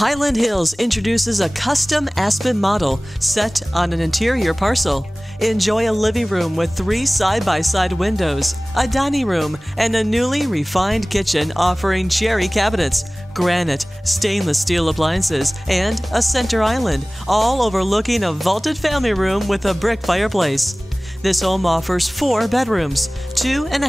Highland Hills introduces a custom Aspen model set on an interior parcel. Enjoy a living room with three side by side windows, a dining room, and a newly refined kitchen offering cherry cabinets, granite, stainless steel appliances, and a center island, all overlooking a vaulted family room with a brick fireplace. This home offers four bedrooms, two and a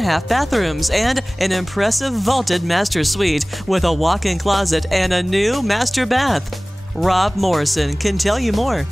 half bathrooms, and an impressive vaulted master suite with a walk in closet and a new master bath. Rob Morrison can tell you more.